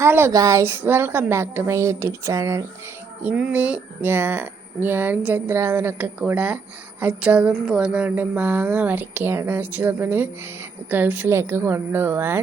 Hello guys welcome back to my YouTube channel ഇന്ന് ഞാൻ ഞാൻ ചന്ദ്രാവനൊക്കെ കൂടെ അച്ചോബൻ പോകുന്നതുകൊണ്ട് മാങ്ങ വരയ്ക്കുകയാണ്. അച്ചോബന് ഗൾഫിലേക്ക് കൊണ്ടുപോകാൻ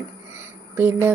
പിന്നെ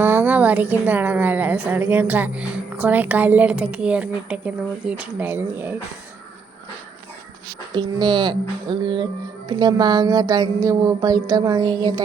മാങ്ങ വരയ്ക്കുന്നതാണ് നല്ല രസമാണ്. ഞാൻ കുറേ കല്ലെടുത്തൊക്കെ എറിഞ്ഞിട്ടൊക്കെ നോക്കിയിട്ടുണ്ടായിരുന്നു ഞാൻ. പിന്നെ പിന്നെ മാങ്ങ തഞ്ഞു പോകും പഴുത്ത മാങ്ങയൊക്കെ ത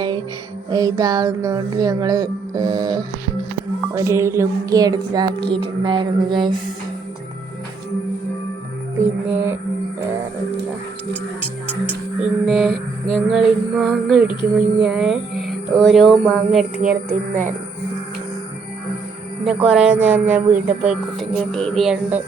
ഇതാവുന്നതുകൊണ്ട് ഞങ്ങൾ ഒരു ലുങ്കി എടുത്താക്കിയിട്ടുണ്ടായിരുന്നു ഗൈസ് പിന്നെ വേറെന്താ? പിന്നെ ഞങ്ങൾ ഈ മാങ്ങ പിടിക്കുമ്പോൾ ഞാൻ ഓരോ മാങ്ങ എടുത്ത് ഇങ്ങനെ തിന്നായിരുന്നു. പിന്നെ കുറേ നേരം ഞാൻ വീട്ടിൽ പോയി കുത്തിഞ്ഞ് ടി വി കണ്ട്.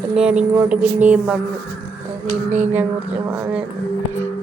പിന്നെ ഞാൻ ഇങ്ങോട്ട് പിന്നെയും വന്നു. പിന്നെയും ഞാൻ കുറച്ച് മാങ്ങ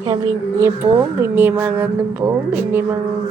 ഞാൻ പിന്നെ പോവും പിന്നെയും വാങ്ങുന്നും പോവും പിന്നെയും വാങ്ങും.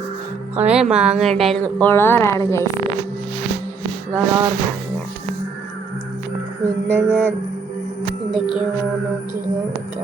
കുറേ മാങ്ങ ഉണ്ടായിരുന്നു. ഒളാറാണ് കഴിച്ചത് ഒളാർ മാങ്ങ. പിന്നെ ഞാൻ എന്തൊക്കെയോ നോക്കി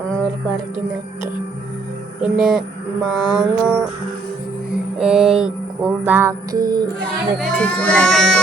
അവർ പറിക്കുന്നൊക്കെ പിന്നെ മാങ്ങ ബാക്കി വെച്ചിട്ടുണ്ടായിരുന്നു.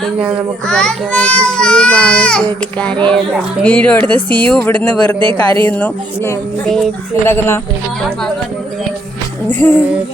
പിന്നെ നമുക്ക് പറിക്കാൻ വേണ്ടി ഫ്യൂ മാങ്ങയ്ക്ക് വേണ്ടി കരയുന്നുണ്ട്. വീഡിയോ എടുത്ത് സിയു ഇവിടുന്ന് വെറുതെ കരയുന്നു. എന്താക്കുന്ന?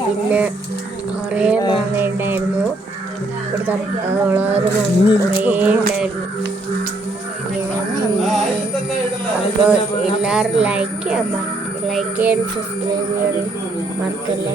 പിന്നെ കുറേ മാങ്ങ ഉണ്ടായിരുന്നു. ഇവിടുത്തെ കുറേ ഉണ്ടായിരുന്നു. അപ്പോൾ എല്ലാവരും ലൈക്ക് ചെയ്യാൻ ലൈക്ക് ചെയ്യാൻ സബ്സ്ക്രൈബ് ചെയ്യാൻ മറക്കല്ലേ?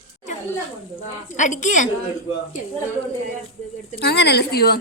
അടിക്കുക അങ്ങനല്ല സ്റ്റീവോ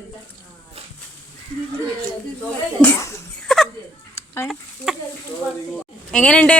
എങ്ങനെയുണ്ട്?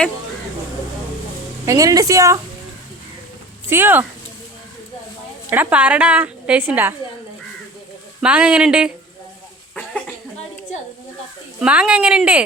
എങ്ങനെയുണ്ട് സിയോ? സിയോ? എടാ പാറടാ ടേസ്റ്റിണ്ടാ മാങ്ങ എങ്ങനെയുണ്ട്? മാങ്ങ എങ്ങനെയുണ്ട്?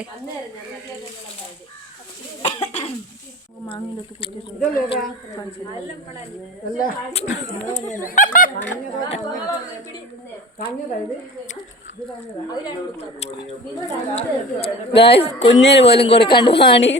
കുഞ്ഞിന് പോലും കൊടുക്കാണ്ട് വാണി.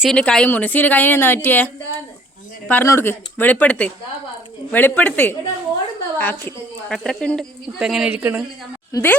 സീന്റെ കൈ മുറി സീന്റെ കൈ എന്നാ പറ്റിയേ പറഞ്ഞു കൊടുക്ക്. വെളിപ്പെടുത്ത്. വെളിപ്പെടുത്ത്. ആക്കി. അത്രയ്ക്ക് ഉണ്ട്. ഇപ്പൊ എങ്ങനെ ഇരിക്കണ്? എന്ത്?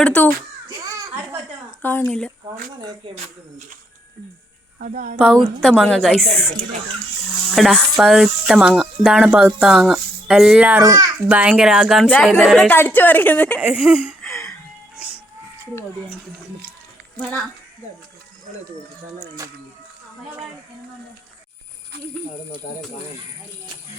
എടുത്തു. കാണുന്നില്ല. പൗത്ത മാങ്ങ ഗൈസ് എടാ പൗത്ത മാങ്ങ. ഇതാണ് പൗത്ത മാങ്ങ. എല്ലാരും ഭയങ്കര ആകാംക്ഷ പറിക്കുന്നത്.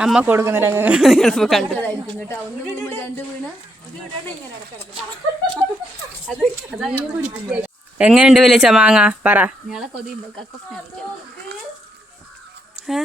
അമ്മ കൊടുക്കുന്ന രംഗങ്ങൾ കണ്ടു. എങ്ങനെയുണ്ട് വലിയ ചമാങ്ങ? പറ. ഏ?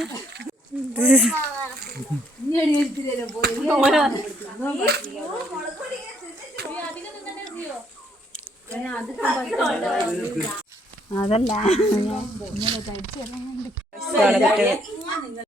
അതല്ല.